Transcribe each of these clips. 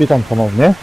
Witam ponownie.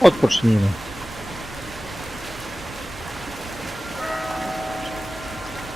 Odpocznijmy.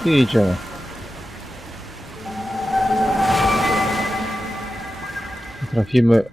I idziemy. Trafimy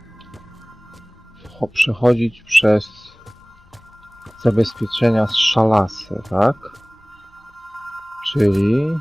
cho- przechodzić przez zabezpieczenia z szalasy, tak? Czyli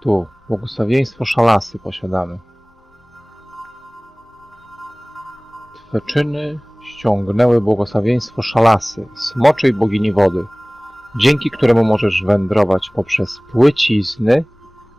tu, błogosławieństwo szalasy posiadamy. Twe czyny ściągnęły błogosławieństwo szalasy, smoczej bogini wody, dzięki któremu możesz wędrować poprzez płycizny,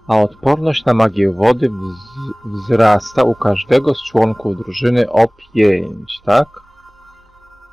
a odporność na magię wody wz- wzrasta u każdego z członków drużyny o 5, tak?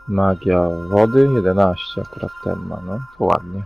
Magia wody 11, akurat ten ma, no to ładnie.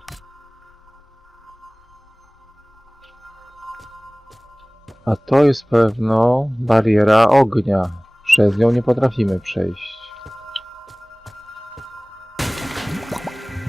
A to jest pewno bariera ognia. Przez nią nie potrafimy przejść.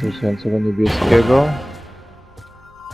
Pulsującego niebieskiego.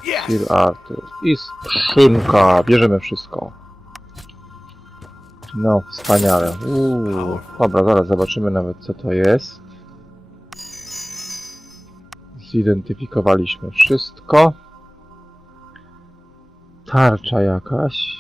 Sir Arthur. I skrzynka. Bierzemy wszystko. No, wspaniale. Uuu. Dobra, zaraz zobaczymy nawet co to jest. Zidentyfikowaliśmy wszystko. Tarcza jakaś.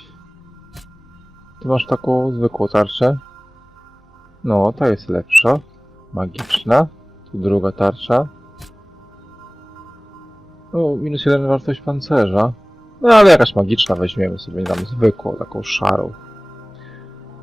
Ty masz taką zwykłą tarczę? No, ta jest lepsza. Magiczna. Tu druga tarcza. No, minus jeden wartość pancerza. No, ale jakaś magiczna weźmiemy sobie tam zwykłą, taką szarą.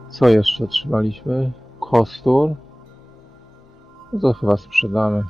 Co jeszcze otrzymaliśmy? Kostur. No to chyba sprzedamy.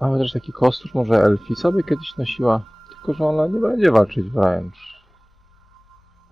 Mamy też taki kostur, może Elfi sobie kiedyś nosiła. Tylko, że ona nie będzie walczyć wręcz.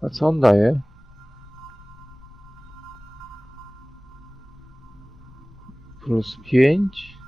A co on daje? Plus 5?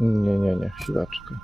Nie, nie, nie, chwileczkę.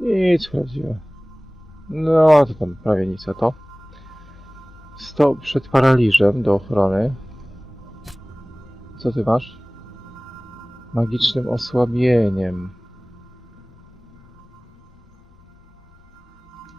Nic prawdziwe. No, to tam prawie nic, a to? 100 przed paraliżem do ochrony. Co ty masz? Magicznym osłabieniem.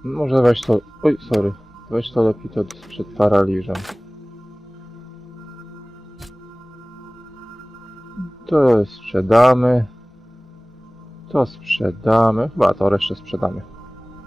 Może weź to... Oj, sorry. Weź to lepiej to przed paraliżem. To sprzedamy. To sprzedamy. Chyba to resztę sprzedamy.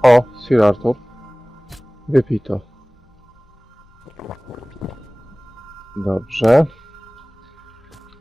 O, Sir Arthur. Wypij to. Dobrze.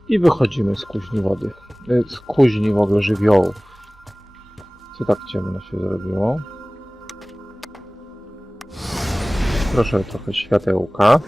I wychodzimy z kuźni wody. Y, Z kuźni w ogóle żywiołów. Co tak ciemno się zrobiło? Proszę trochę światełka.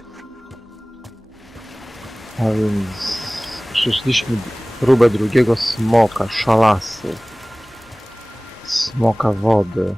A więc przyszliśmy próbę drugiego smoka, szalasy. Smoka wody.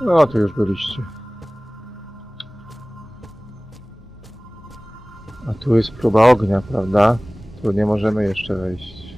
No, tu już byliście. A tu jest próba ognia, prawda? Tu nie możemy jeszcze wejść.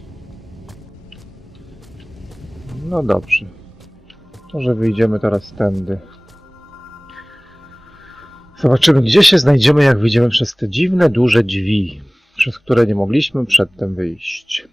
No dobrze. Może wyjdziemy teraz tędy. Zobaczymy, gdzie się znajdziemy, jak wyjdziemy przez te dziwne, duże drzwi, przez które nie mogliśmy przedtem wyjść.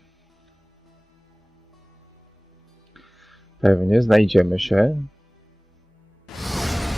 Pewnie znajdziemy się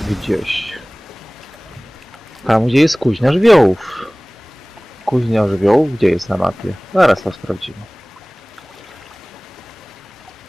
gdzieś. Tam, gdzie jest kuźnia żywiołów. Kuźnia żywiołów, gdzie jest na mapie? Zaraz to sprawdzimy.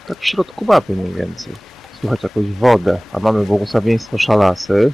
Tak w środku mapy mniej więcej. Słychać jakąś wodę, a mamy błogosławieństwo szalasy.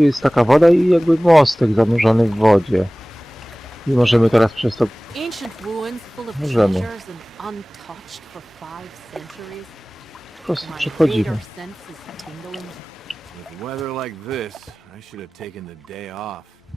Tu jest taka woda i jakby mostek zanurzony w wodzie. I możemy teraz przez to... Możemy. Po prostu My przechodzimy.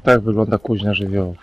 Tak wygląda kuźnia żywiołów.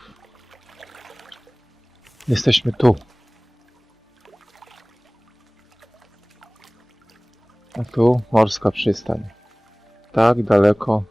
Jesteśmy tu. A tu morska przystań. Tak daleko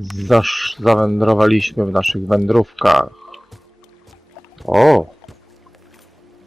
zasz zawędrowaliśmy w naszych wędrówkach. O!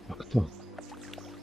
Jak to?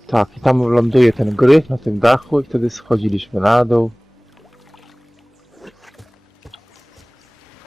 Tak, i tam ląduje ten gryf na tym dachu i wtedy schodziliśmy na dół.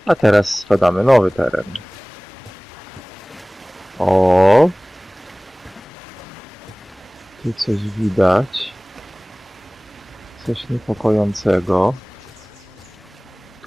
A teraz spadamy nowy teren. O! Tu coś widać. Coś niepokojącego.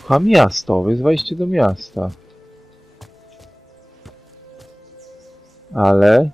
Chyba miasto, jest wejście do miasta. Ale...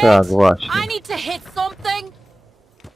Tak, właśnie.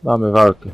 Mamy walkę.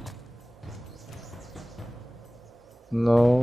No...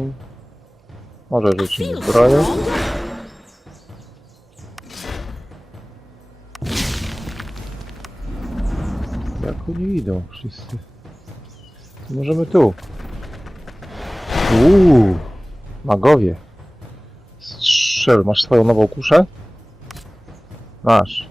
Może Feels zbroję. Jak oni idą wszyscy? To możemy tu. Uuu, magowie. Strzel, masz swoją nową kuszę? Masz.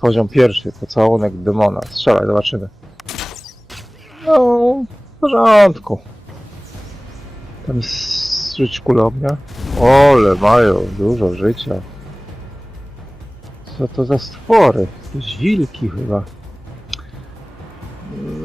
Poziom pierwszy, pocałunek demona. Strzelaj, zobaczymy. No, w porządku. Tam jest rzuć kulę ognia. Ole, mają dużo życia. Co to za stwory? Jakieś wilki chyba.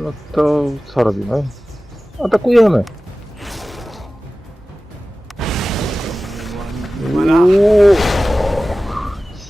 No to co robimy? Atakujemy.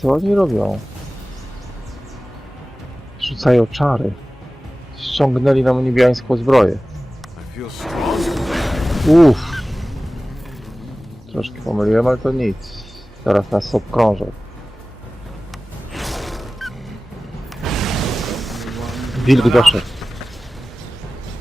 Co oni robią? Rzucają czary. Ściągnęli nam niebiańską zbroję. Uff. Troszkę pomyliłem, ale to nic. Teraz nas obkrążą. Wilk doszedł.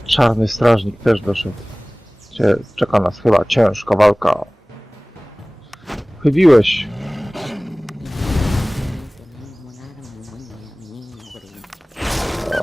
Czarny strażnik też doszedł. Czeka nas chyba ciężka walka. Chybiłeś.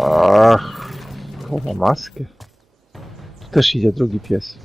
Ach, chowa maskę. Tu też idzie drugi pies.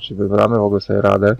Czy wybramy w ogóle sobie radę?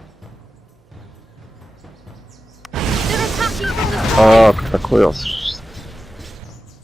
O, atakują.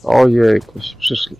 Ojej, jakoś przyszli.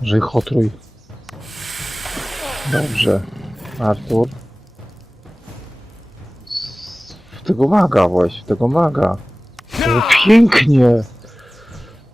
Może ich otrój. Dobrze. Artur. Tego maga właśnie, tego maga. O, pięknie!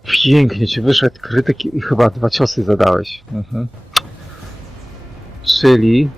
Pięknie ci wyszedł krytyk i chyba dwa ciosy zadałeś. Mhm. Czyli...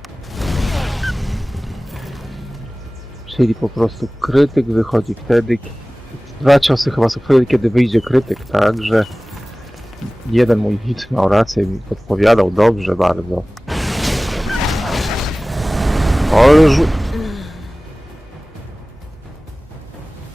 Czyli po prostu krytyk wychodzi wtedy, Dwa ciosy chyba są wtedy, kiedy wyjdzie krytyk, tak? Że jeden mój widz miał rację mi podpowiadał dobrze bardzo. Ale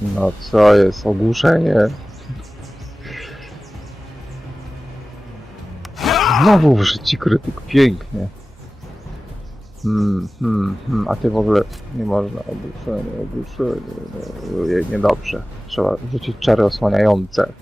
No co jest? Ogłuszenie. Znowu wyszedł ci krytyk, pięknie. Hmm, hmm, hmm, a ty w ogóle nie można ogłuszenie, ogłuszenie, no, niedobrze. Trzeba rzucić czary osłaniające.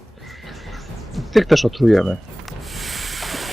Tych też otrujemy.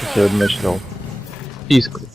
Tak sobie myślą. Iskry.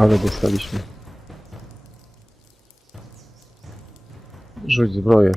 Ale dostaliśmy. Rzuć zbroję.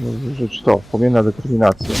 No, Rzuć to, pomienna determinacja.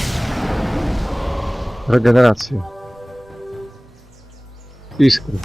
Regeneracja. Iskry.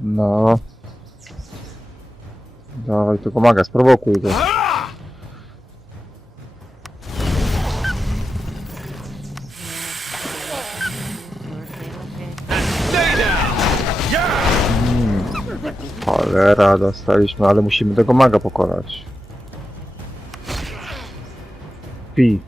No. Dawaj, to pomaga, sprowokuj go. Cholera, dostaliśmy, ale musimy tego maga pokonać. Pi.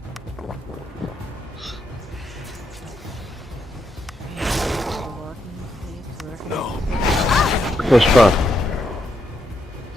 Ktoś padł.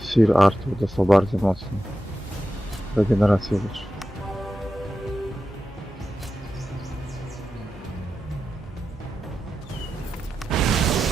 Sir Arthur dostał bardzo mocno. Regenerację już.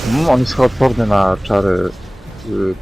Mm, on jest odporny na czary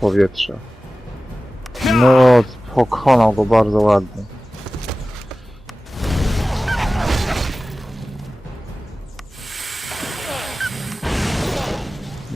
powietrza. No, pokonał go bardzo ładnie.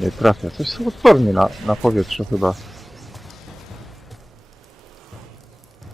Nie trafia. Coś są odporni na, na powietrze chyba.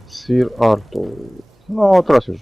Sir Arthur. No, teraz już.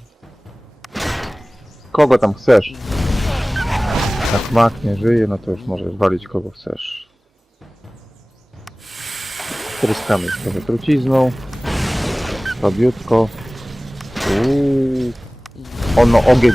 Kogo tam chcesz? Jak mak nie żyje, no to już możesz walić kogo chcesz. Tryskamy trochę trucizną. Słabiutko. Uuu. Ono, ogień.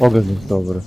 Ogień jest dobry.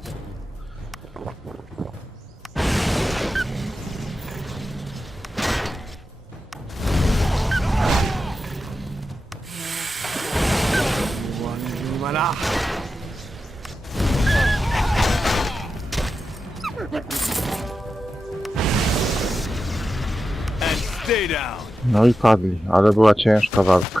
Padli, ale była ciężka walka.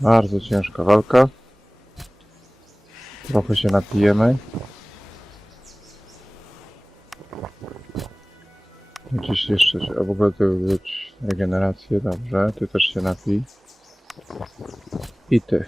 Bardzo ciężka walka. Trochę się napijemy. Gdzieś jeszcze, a w ogóle to być regenerację, dobrze, ty też się napij. I ty.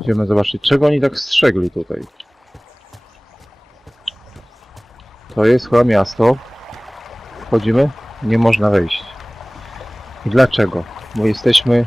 Idziemy zobaczyć, czego oni tak strzegli tutaj. To jest chyba miasto. Wchodzimy? Nie można wejść. I dlaczego? Bo jesteśmy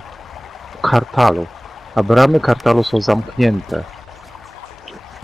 w kartalu, a bramy kartalu są zamknięte.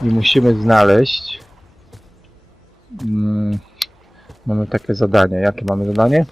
I musimy znaleźć... Mm, mamy takie zadanie. Jakie mamy zadanie?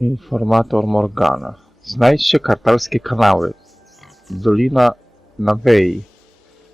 Informator Morgana. Znajdźcie kartalskie kanały. Dolina Nawei.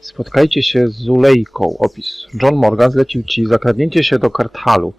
Spotkajcie się z Zulejką. Opis. John Morgan zlecił ci zakradnięcie się do Karthalu,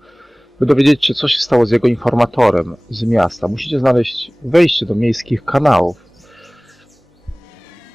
by dowiedzieć się, co się stało z jego informatorem z miasta. Musicie znaleźć wejście do miejskich kanałów.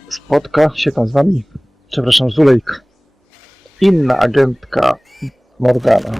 Spotka się tam z wami, przepraszam, Zulejka. Inna agentka Morgana.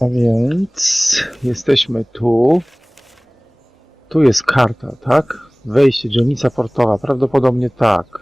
A więc jesteśmy tu. Tu jest karta, tak? Wejście, dzielnica portowa, prawdopodobnie tak.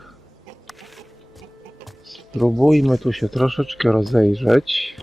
Spróbujmy tu się troszeczkę rozejrzeć.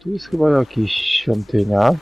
Tu jest chyba jakaś świątynia.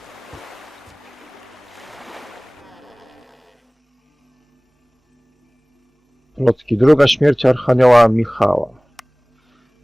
Plotki. Druga śmierć Archanioła Michała.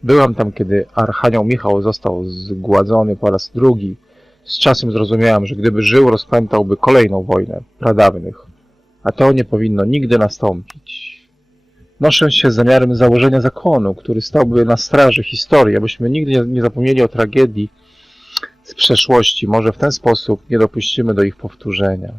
Byłam tam, kiedy Archanioł Michał został zgładzony po raz drugi. Z czasem zrozumiałem, że gdyby żył, rozpętałby kolejną wojnę pradawnych, a to nie powinno nigdy nastąpić. Noszę się z zamiarem założenia zakonu, który stałby na straży historii, abyśmy nigdy nie, nie zapomnieli o tragedii z przeszłości. Może w ten sposób nie dopuścimy do ich powtórzenia.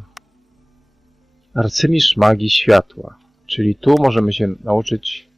Arcymistrz magii światła, czyli tu możemy się nauczyć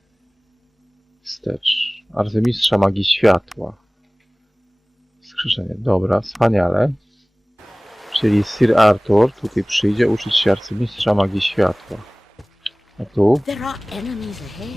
wstecz. Arcymistrza magii światła. Skrzeszenie. Dobra, wspaniale. Czyli Sir Arthur tutaj przyjdzie uczyć się arcymistrza magii światła. A tu?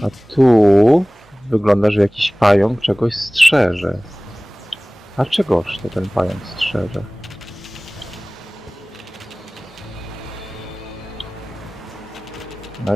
A tu wygląda, że jakiś pająk czegoś strzeże. A czegoż to ten pająk strzeże? No,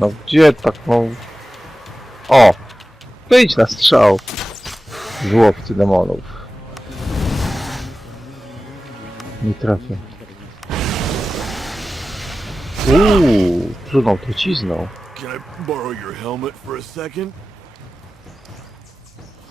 no gdzie taką... O! Wyjdź na strzał! Z łowcy demonów. Nie trafię. Uuu, plunął trucizną.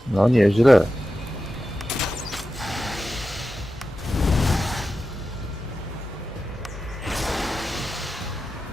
No nieźle.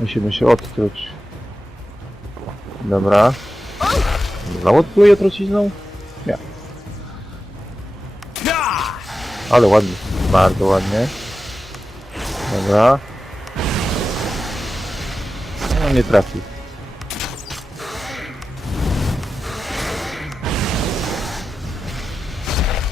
Musimy się odtruć. Dobra. Znowu odpluje trucizną? Ale ładnie. Bardzo ładnie. Dobra. No nie trafi.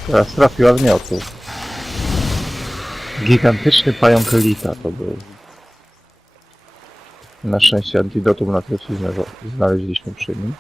Teraz trafił, ale nie o tu. Gigantyczny pająk elita to był. Na szczęście antidotum na truciznę znaleźliśmy przy nim.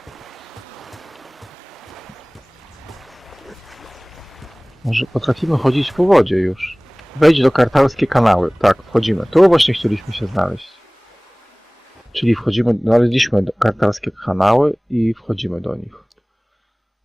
Może potrafimy chodzić po wodzie już. Wejdź do kartalskie kanały. Tak, wchodzimy. Tu właśnie chcieliśmy się znaleźć. Czyli wchodzimy, znaleźliśmy do- kartalskie kanały i wchodzimy do nich.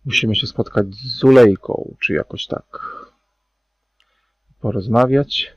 Musimy się spotkać z Zulejką, czy jakoś tak. Porozmawiać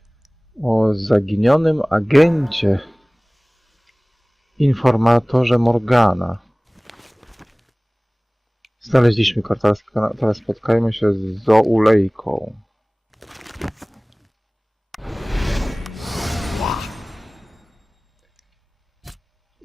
o zaginionym agencie, informatorze Morgana. Znaleźliśmy kartalskie kanały, teraz spotkajmy się z Zoulejką.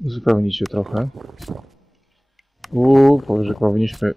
Uzupełnić się trochę. Uuu, powyżej powinniśmy...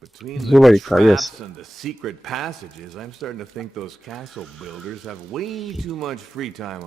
Between the Zulejka, jest.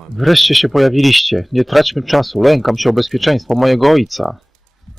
Wreszcie się pojawiliście. Nie traćmy czasu. Lękam się o bezpieczeństwo mojego ojca.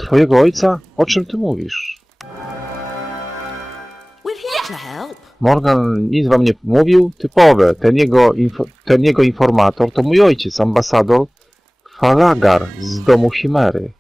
Twojego ojca? O czym ty mówisz? Morgan nic wam nie mówił? Typowe. Ten jego, ten jego informator to mój ojciec, ambasador Falagar z domu Chimery.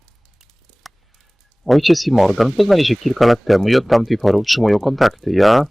Ojciec i Morgan poznali się kilka lat temu i od tamtej pory utrzymują kontakty. Ja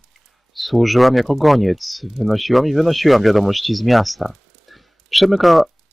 służyłam jako goniec. Wynosiłam i wynosiłam wiadomości z miasta.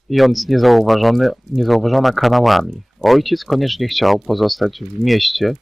Przemykając niezauważony, niezauważona kanałami. Ojciec koniecznie chciał pozostać w mieście,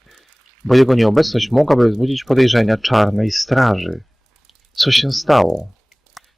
bo jego nieobecność mogłaby wzbudzić podejrzenia czarnej straży. Co się stało?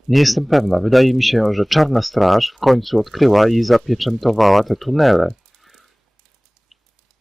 Nie jestem pewna. Wydaje mi się, że czarna straż w końcu odkryła i zapieczętowała te tunele,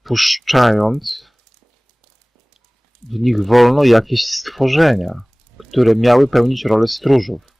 puszczając w nich wolno jakieś stworzenia, które miały pełnić rolę stróżów.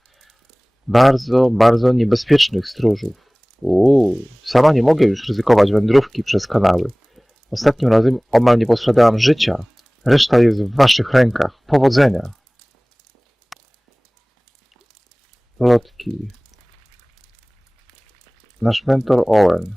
Bardzo, bardzo niebezpiecznych stróżów. Uuu, sama nie mogę już ryzykować wędrówki przez kanały. Ostatnim razem omal nie postradałam życia. Reszta jest w waszych rękach. Powodzenia. Plotki. Nasz mentor Owen.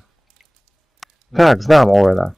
Tak, znam Owena.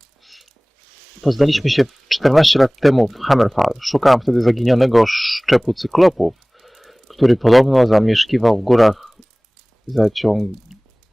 Poznaliśmy się 14 lat temu w Hammerfall. Szukałem wtedy zaginionego szczepu cyklopów, który podobno zamieszkiwał w górach zaciąg...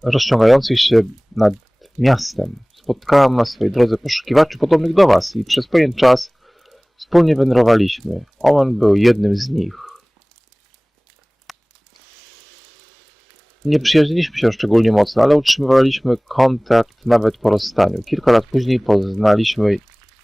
rozciągających się nad miastem. Spotkałam na swojej drodze poszukiwaczy podobnych do was i przez pewien czas wspólnie wędrowaliśmy. Owen był jednym z nich. Nie przyjaźniliśmy się szczególnie mocno, ale utrzymywaliśmy kontakt nawet po rozstaniu. Kilka lat później poznaliśmy,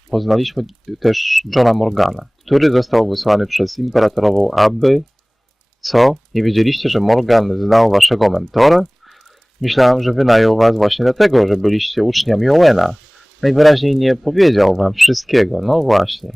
poznaliśmy też Johna Morgana, który został wysłany przez imperatorową, aby... Co? Nie wiedzieliście, że Morgan znał waszego mentora? Myślałem, że wynajął was właśnie dlatego, że byliście uczniami Owena. Najwyraźniej nie powiedział wam wszystkiego. No właśnie.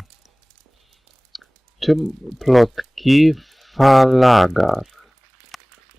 Czym plotki Falagar?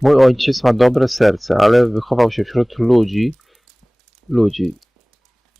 Mój ojciec ma dobre serce, ale wychował się wśród ludzi, ludzi,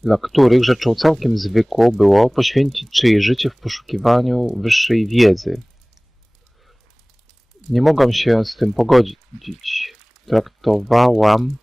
dla których rzeczą całkiem zwykłą było poświęcić czyjeś życie w poszukiwaniu wyższej wiedzy. Nie mogłam się z tym pogodzić. Traktowałam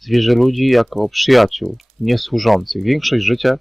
zwierzę ludzi jako przyjaciół, nie służących. Większość życia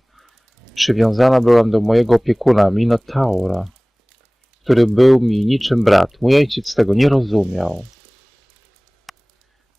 przywiązana byłam do mojego opiekuna, Minotaura, który był mi niczym brat. Mój ojciec tego nie rozumiał.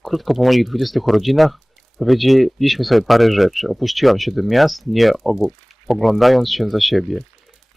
Krótko po moich 20 urodzinach powiedzieliśmy sobie parę rzeczy. Opuściłam siedem miast, nie og- oglądając się za siebie.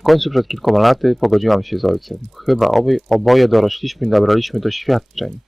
Końcu przed kilkoma laty pogodziłam się z ojcem. Chyba oboj, oboje dorośliśmy i nabraliśmy doświadczeń,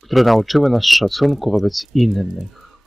które nauczyły nas szacunku wobec innych.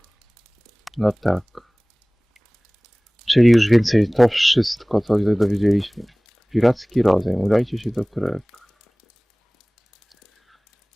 No tak. Czyli już więcej to wszystko, co dowiedzieliśmy. Piracki rozejm. Udajcie się do Krek.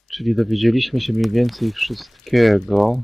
Czyli dowiedzieliśmy się mniej więcej wszystkiego.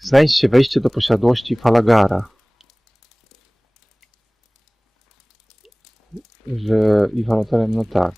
Znajdźcie wejście do posiadłości Falagara. Że informatorem, no tak.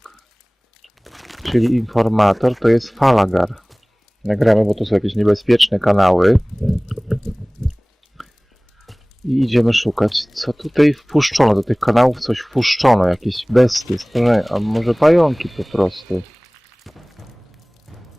Czyli informator to jest Falagar. Nagramy, bo to są jakieś niebezpieczne kanały. I idziemy szukać, co tutaj wpuszczono. Do tych kanałów coś wpuszczono, jakieś bestie, strony, a może pająki po prostu.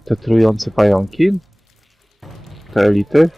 Te trujące pająki? Te elity?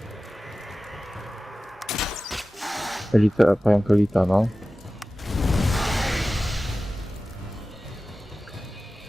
Elita, pająk elita, no.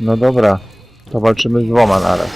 No dobra, to walczymy z dwoma naraz.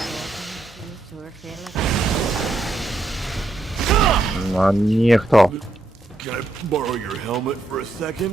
No niech to.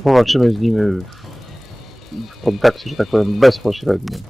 Powalczymy z nimi w, w kontakcie, że tak powiem, bezpośrednim.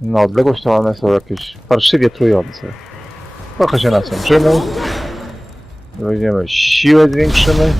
No, odległość to one są jakieś farszywie trujące. Trochę się nasączymy. Weźmiemy siłę, zwiększymy.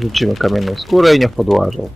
Rzucimy kamienną skórę i niech podłażą.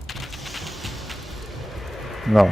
No.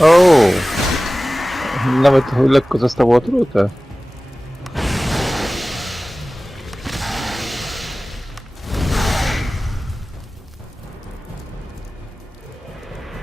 O! Nawet lekko zostało otrute.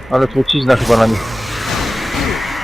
Ale trucizna chyba na nich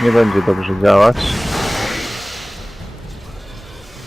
nie będzie dobrze działać.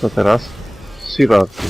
Co teraz? Sirarki.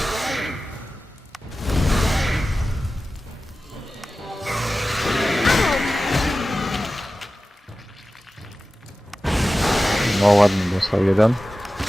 No ładnie dostał jeden.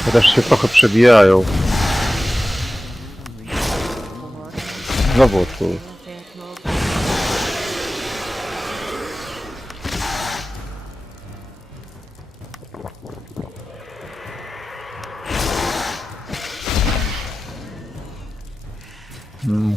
Chociaż się trochę przebijają. Znowu odczuł.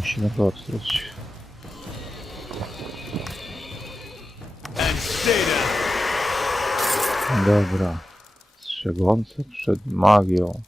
Musimy to odkryć. Dobra. Strzegące przed magią.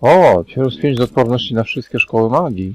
O! Plus 5 do odporności na wszystkie szkoły magii.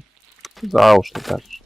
Załóż to tarcz.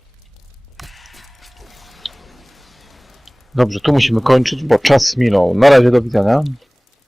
Dobrze, tu musimy kończyć, bo czas minął. Na razie do widzenia.